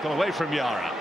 It's gone away from Yara.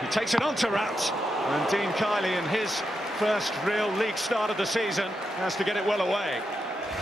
He takes it on to Rapt. And Dean Kiely in his first real league start of the season has to get it well away.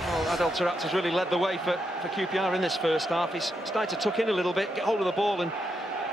Well, Adel Taarabt has really led the way for, for QPR in this first half. He's started to tuck in a little bit, get hold of the ball and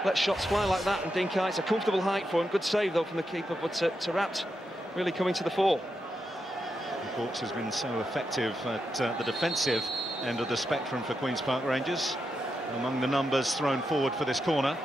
let shots fly like that. And Dean Kiely, it's a comfortable height for him. Good save, though, from the keeper. But uh, Taarabt really coming to the fore. Gorkss has been so effective at uh, the defensive end of the spectrum for Queen's Park Rangers. Among the numbers thrown forward for this corner.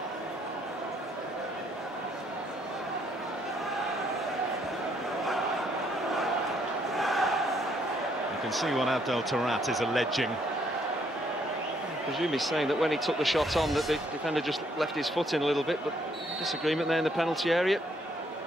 You can see what Abdel Taarabt is alleging. I presume he's saying that when he took the shot on that the defender just left his foot in a little bit, but disagreement there in the penalty area.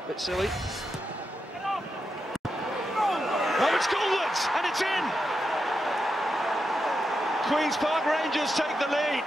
A Bit silly. Oh, it's Gulwoods, and it's in! Queen's Park Rangers take the lead.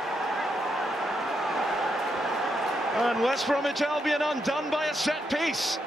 And West Bromwich Albion undone by a set piece.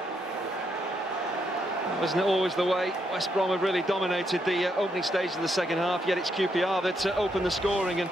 Wasn't it always the way? West Brom have really dominated the uh, opening stage of the second half, yet it's QPR that uh, opened the scoring and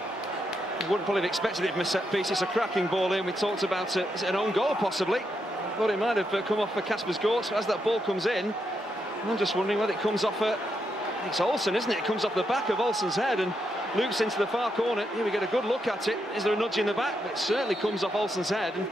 you wouldn't probably have expected it from a set piece. It's a cracking ball in. We talked about uh, it an own goal possibly. Thought it might have uh, come off for Kaspars Gorkss, but as that ball comes in, I'm just wondering whether it comes off uh, it's Olsson, isn't it? It comes off the back of Olsson's head and loops into the far corner. Here we get a good look at it. Is there a nudge in the back? But it certainly comes off Olsson's head. And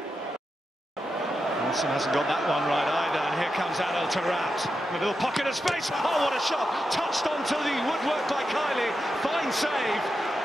Olsen hasn't got that one right either, and here comes Adel Taarabt. A little pocket of space. Oh, what a shot! Touched onto the woodwork by Kiely. Fine save.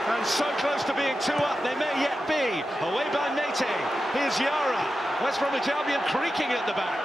And so close to being two up, they may yet be. Away by Meite. Here's Yara. West Bromwich Albion creaking at the back.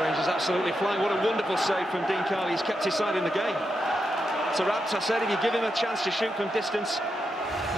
Rangers absolutely flying. What a wonderful save from Dean Kiely. He's kept his side in the game. Taarabt, I said, if you give him a chance to shoot from distance,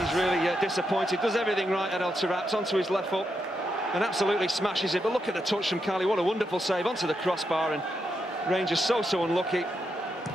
he's really uh, disappointed. Does everything right, at Adel Taarabt, onto his left foot and absolutely smashes it. But look at the touch from Kiely. What a wonderful save onto the crossbar. And Rangers so, so unlucky.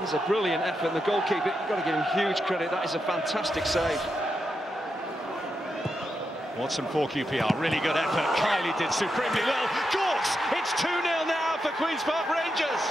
It's a brilliant effort. And the goalkeeper, you've got to give him huge credit. That is a fantastic save. Watson for QPR. Really good effort. Kiely did supremely well. Gorkss! It's 2-0 now for Queen's Park Rangers.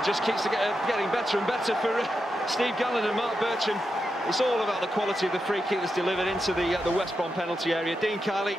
It just keeps getting better and better for uh, Steve Gallen and Marc Bircham. It's all about the quality of the free kick that's delivered into the, uh, the West Brom penalty area. Dean Kiely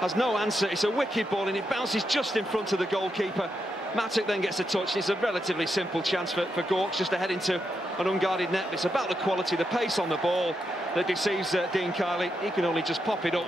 has no answer. It's a wicked ball and it bounces just in front of the goalkeeper. Mattock then gets a touch. It's a relatively simple chance for, for Gorkss just to head into an unguarded net. It's about the quality, the pace on the ball that deceives uh, Dean Kiely. He can only just pop it up.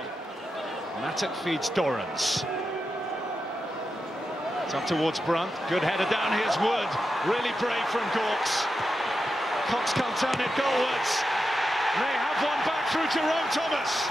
Mattock feeds Dorrans. It's up towards Brunt. Good header down. Here's Wood. Really brave from Gorkss. Cox can't turn it goalwards. They have one back through Jerome Thomas.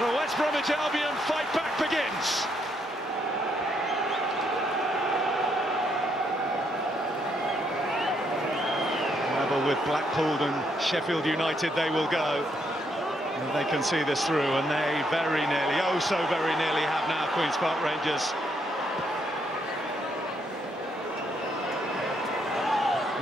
The West Bromwich Albion fight back begins. Level with Blackpool and Sheffield United they will go. And they can see this through and they very nearly, oh so very nearly have now Queen's Park Rangers.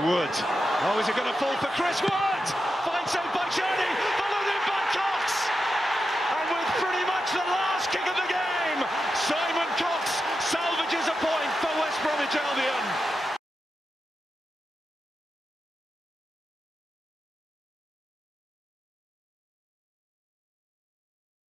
Wood. Oh, is it going to fall for Chris Wood? Fine save by Journey.